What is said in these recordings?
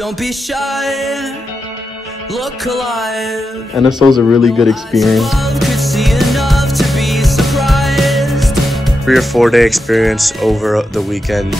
Don't be shy, look alive. NSO is a really good experience. Love could see enough to be surprised. Three or four day experience over the weekend.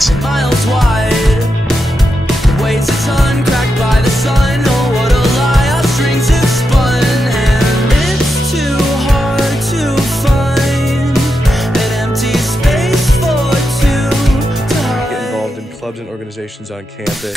Clubs and organizations on campus.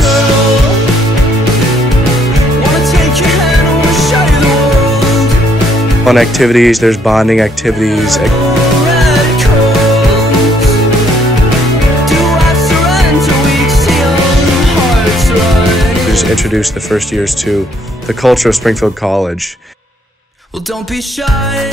Fun activities, there's bonding activities. Just introduced the first years to the culture of Springfield College. Well, don't be shy.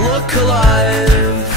Look alive.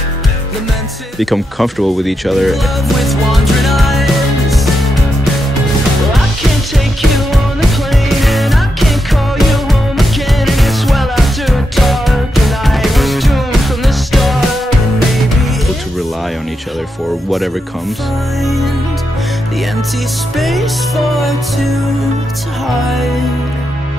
Become comfortable with each other. love with wandering eyes. Well, I can't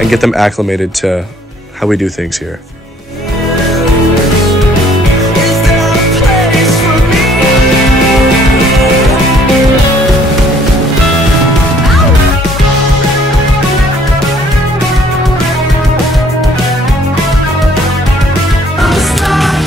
and get them acclimated to how we do things here.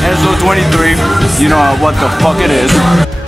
NSO 23, you know what the fuck it is.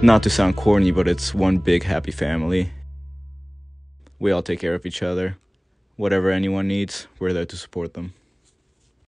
Not to sound corny, but it's one big happy family. We all take care of each other. Whatever anyone needs, we're there to support them.